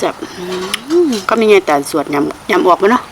แซ่บก็มีไงแต่สวดยำยำออกมาเนาะ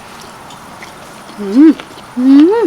อืมอืม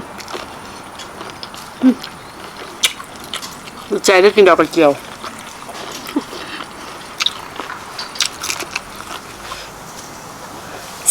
ดีใจได้กินดอกกระเจียว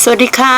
สวัสดีค่ะ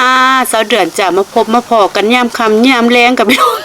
สาวเดือนจะมาพบมาพอกันยามคำยามแรงกับพี่น้อง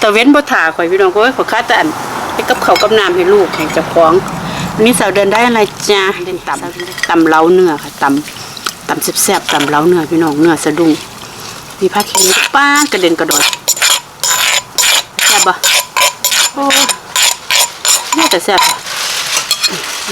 ตะเว้นบ่ถ่าข่อยพี่น้องก็ขอค่าแต่อันไปกับเขากับน้ำให้ลูกให้เจ้าของ นนี้สาวเดือนได้อะไรจ้าเด่นตำตำเล้าเนื้อค่ะตำตำแซ่บๆตำเล้าเนื้อพี่น้องเนื้อสะดุ้งมีผักชีป้านกระเด็นกระโดดแซ่บบ่โอ้น่าจะแซ่บอะ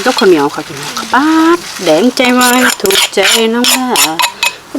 ยกข้าวเหนียวค่ะพี่น้องข้าวปาดแดงใจไว้ถูกใจน้องแม่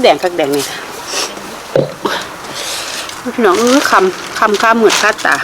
แดงคักแดงนี่ค่ะพี่น้องเออคำคำข้ามเหมือดคาตา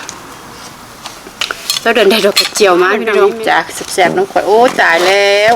เจ้าเดินได้ดอกกระเจียวมาพี่น้องจากแสบๆน้องข่อยโอ้จ่ายแล้ว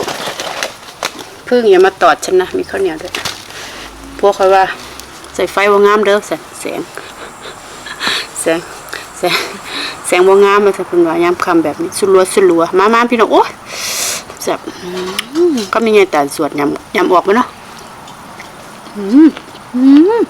พึ่งอย่ามาตอดฉันนะมีข้าวเหนียวด้วยพวกเขาว่า ใส่ไฟว่างามเด้อแสงแสงแสงแสงแสงว่างามมาสักคนว่ายามคำแบบนี้สุรัวสุรัวมามาพี่น้องโอ้ยแสบอืมก็มีไงแต่สวดยำยำออกมาเนาะอืมอืม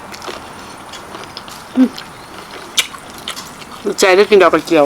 ดีใจได้กินดอกกระเจียว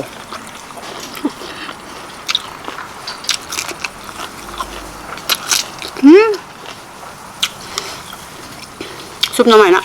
ซุปน้ำใหม่นะ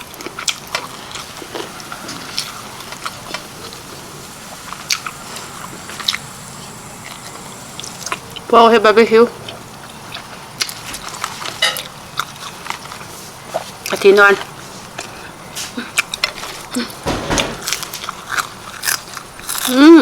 พวเฮ็ดบาร์บีคิวกะทินอนอืม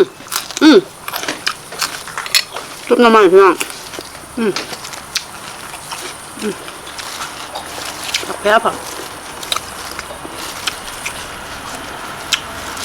อืมซุปน้ำมันพี่น้องอืมอืมผักแพ้ผัก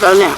แล้วเนี่ย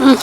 อืม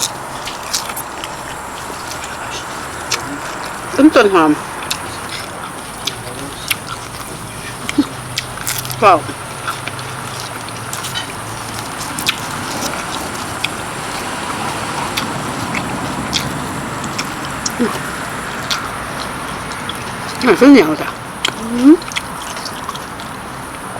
ต้นต้น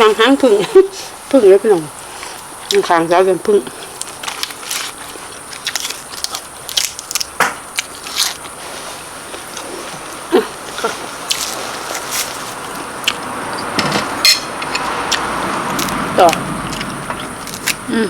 หลังหางพึ่งพึ่งเลยพี่น้องข้างๆแล้วเป็นพึ่งต่ออืม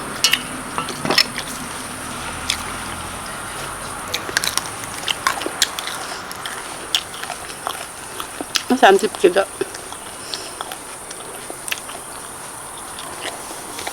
สามสิบจุดอ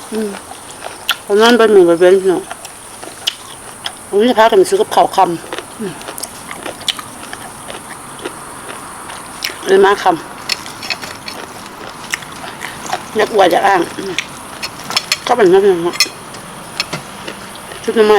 ะอืมผมนั่นเป็นหนึ่งเป็นเป็นเนาะผมจะพากันซื้อกับข้าวคำอืมเลยมาคำนักอวดจะอ้างก็เป็นนักเนาะชุดน้ำไม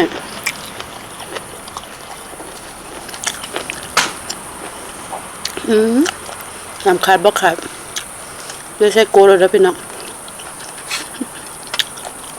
อืมน้ำขาดบ่ขาดไม่ใช่โกเลยนะพี่น้อง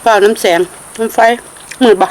เปล่าน้ำแสงน้ำไฟมืดบ่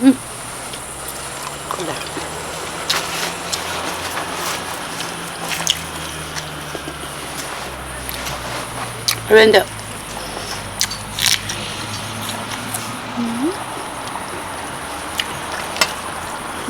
อืมได้เรนเดอร์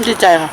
ดีใจค่ะ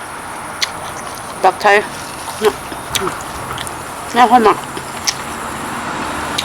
ปักไทย แม่ค่อยหมัก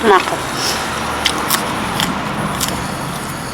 หมักค่ะ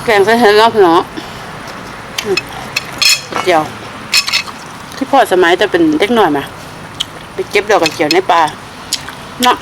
แกงใส่เห็ดแล้วพี่น้องอืมเจียวพ่อสมัยแต่เป็นเด็กหน้อยมาไปเก็บดอกกระเจียวในป่าเนาะ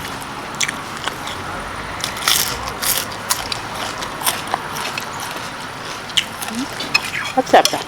เขาแซ่บจ้ะ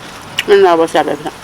มันเราบ่แซ่บเลยน้อง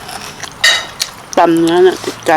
ตำเนื้อน่ะติดใจ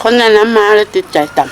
คนในะนำมาแล้วติดใจตำ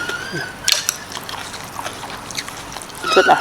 สุดอะ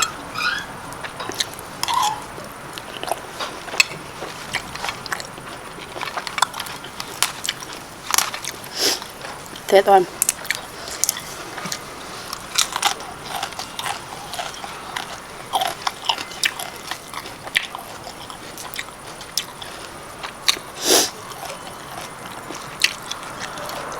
เทตอน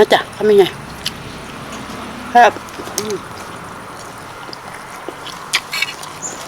มาจ้ะทำยังไงครับ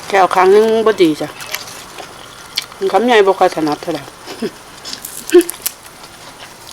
แก้วครั้งนึงบ่ดีจ้ะคำใหญ่บ่ค่อยถนัดเท่าไหร่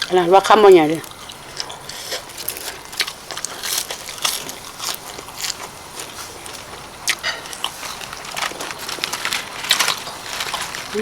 ขนาดว่าคำบ่ใหญ่เลย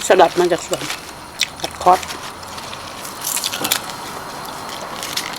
สลัดมาจากสวนตัดคอส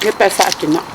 นี่ไปสากินเนาะ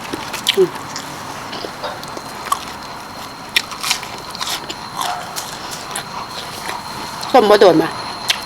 ส้มบ่โดนมา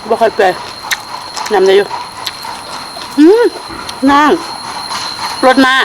บ่ค่อยเปื่อยนำได้อยู่อืมนั่งรถมา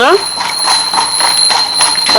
เนาะ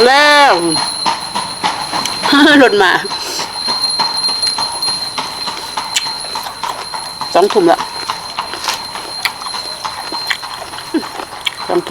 แล้วรถมาสองทุ่มละ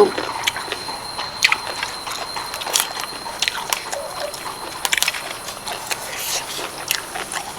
สองท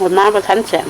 ุ่มรถมาประทันแสง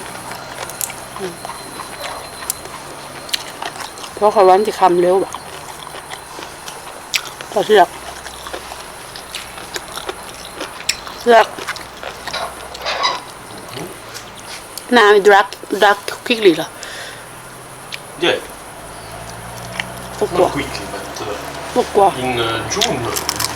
เพราะเขาวันจะคำเร็วบ่ะพอเสือกเสือกนามีดรักดรักควิกลีเหรอ Yeah, พวกกลัว not quickly, but uh, พวกกลัว in uh, June,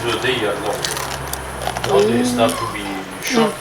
the day are long. Now they start to be short.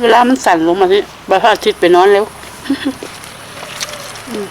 เวลามันสั่นลงมาที่ใบพระอาทิตย์ไปนอนเร็วอืม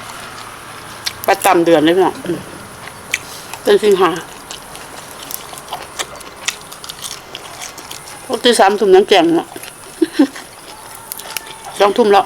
ประจำเดือนเลยพี่น้องอืมเป็นสิงหาพวกที่สามทุ่มน้ำแกงเนาะ สองทุ่มแล้ว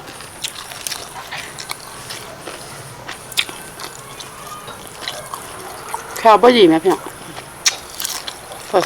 ข้าวบ่ดีไหมพี่น้อง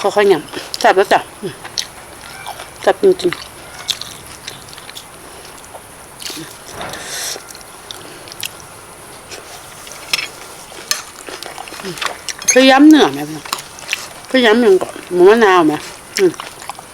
ค่อยๆยำจับแล้วจ้ะจับจริงๆคือย้ำเนื้อไหมพี่น้องคือย้ำหนึ่งก่อนหมูมะนาวไหมอืม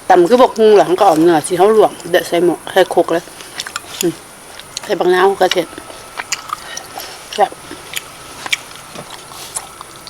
ต่ำคือบอกหุงหลังก็เอาเนื้อที่เขาหลวกเด็ดใส่หมกใส่โคกเลยใส่บางนาวกระเทียมแบบ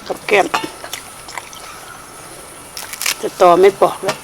กับแก้มจะ ต่อไม่ปอกแล้ว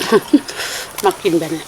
มากินแบบนี้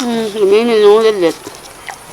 อืมหรือไม่เมนูเด็ด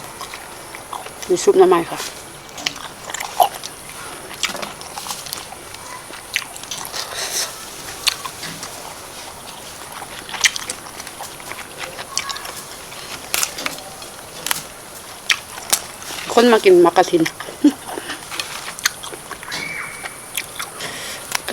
ๆมีซุปน้ำมันค่ะคนมากินมักกะทิน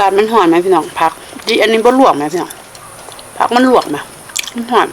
ารมันห่อนไหมพี่น้องพักดีอันนี้บ่ลวกไหมพี่น้องพักมันหลวกไหมมันหอน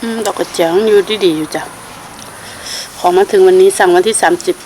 อืมดอกกระเจียงอยู่ดีๆอยู่จ้ะของมาถึงวันนี้สั่งวันที่สามสิบ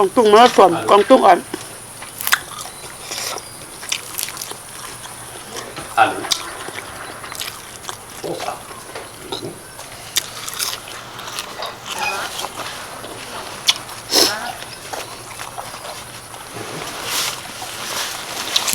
องตุ้งมาแล้วส่วนกองตุ้งอ่อน Allô Bonsoir.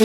อ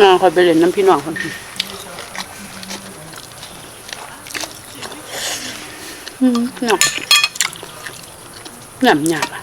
น้องคอยไปเล่นน้ำพี่น้องคนอืมเนาะหยำหยาบอะ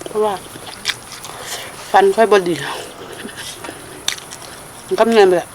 เพ ราะว่า ฟันค่อยบดีมันก็เงินแหละ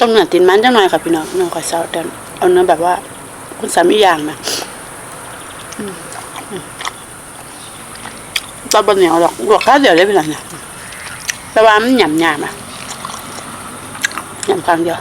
ต้องเนื้อตินมันจังหน่อยค่ะพี่น้องเนื้อคอยเซาเดินเอาเนื้อแบบว่า คุณสามีอย่างนะตอนบนเหนียวหรอกหลวกข้าวเดียวได้เป็นไรเนี่ยแต่ว่ามันหยำหยาบอะหยำครั้งเดียว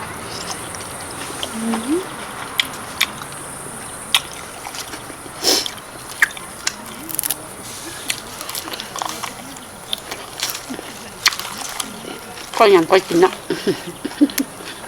อืมก็ยังก็กินนะ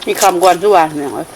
มีคำกวนทุกวันเนี่ยเว้ย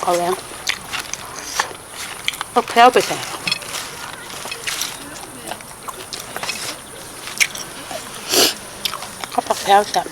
เอาแล้วเอาแพ้วไปใส่เขาวผักแพ้วใส่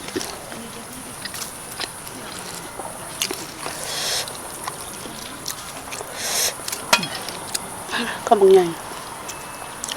ข้าบางอย่าง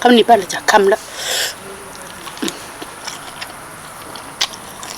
คำนี้ไปและจากคำแล้ว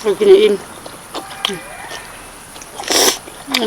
ไปกินอิ่ม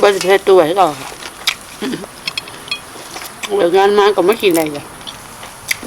บริเทศตัวให้ก่อนเลิกงานมาก็ไม่กินอะไรเลย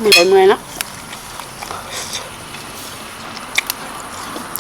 ไม่ได้เมื่อยนะ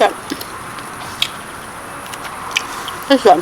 จับให้สวน